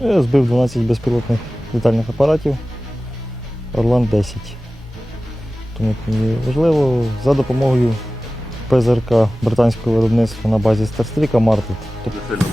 Я збив 12 безпілотних літальних апаратів Орлан 10. Тому мені важливо за допомогою ПЗРК британського виробництва на базі Старстріка Мартит. Тобто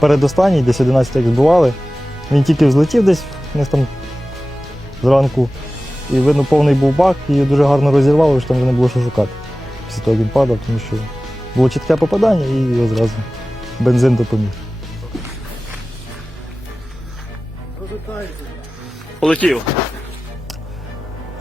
передостанній, десь 11 як збивали. Він тільки взлетів десь десь там зранку. І видно, повний був бак, і дуже гарно розірвало, що там вже не було що шукати. Після того як він падав, тому що було чітке попадання і одразу бензин допоміг. Полетів.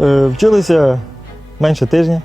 Е, Вчилися менше тижня.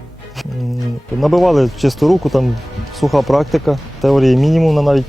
Набивали чисту руку, там суха практика, теорії мінімум, навіть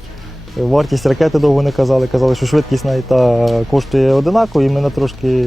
вартість ракети довго не казали. Казали, що швидкість навіть та коштує одинаково, і мене трошки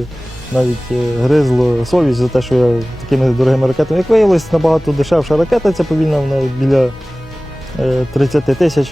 навіть е, гризло совість за те, що я такими дорогими ракетами. Як виявилось, набагато дешевша ракета, ця повільна, вона біля е, 30 тисяч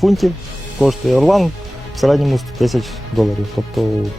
фунтів коштує Орлан в середньому 100 тисяч доларів. Тобто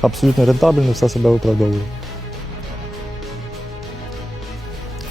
абсолютно рентабельно, все себе виправдовує.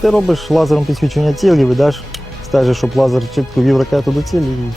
Ти робиш лазером підсвічування цілі, ведеш, стежиш, щоб лазер чітко вів ракету до цілі і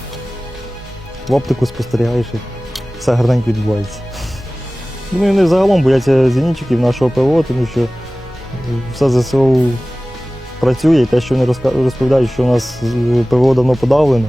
в оптику спостерігаєш, і все гарненько відбувається. Думаю, вони загалом бояться зенітчиків нашого ПВО, тому що все ЗСУ працює, і те, що вони розповідають, що у нас е, ПВО давно подавлено,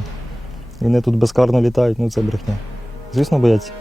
і вони тут безкарно літають, ну це брехня. Звісно, бояться.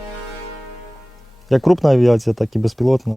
Як крупна авіація, так і безпілотна.